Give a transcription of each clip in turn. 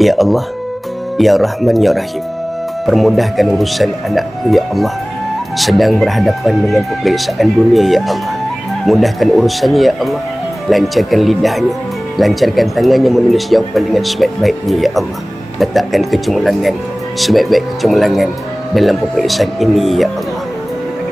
Ya Allah, Ya Rahman, Ya Rahim, permudahkan urusan anakku, Ya Allah, sedang berhadapan dengan peperiksaan dunia, Ya Allah. Mudahkan urusannya, Ya Allah, lancarkan lidahnya, lancarkan tangannya menulis jawapan dengan sebaik-baiknya, Ya Allah. Letakkan kecemerlangan, sebaik-baik kecemerlangan dalam peperiksaan ini, Ya Allah.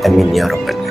Amin, Ya Rabbal Alamin.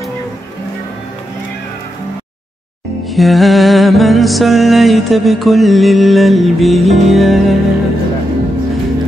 يا من صليت بكل الأنبياء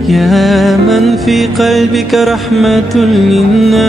يا من في قلبك رحمة للناس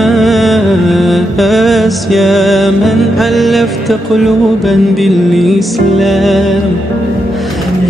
يا من ألفت قلوبا بالإسلام.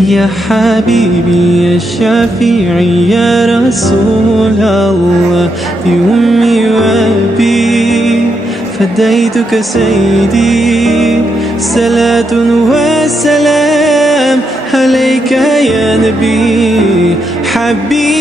يا حبيبي يا شفيعي يا رسول الله في أمي وأبي. فديتك سيدي صلاة وسلام عليك يا نبي حبيبي.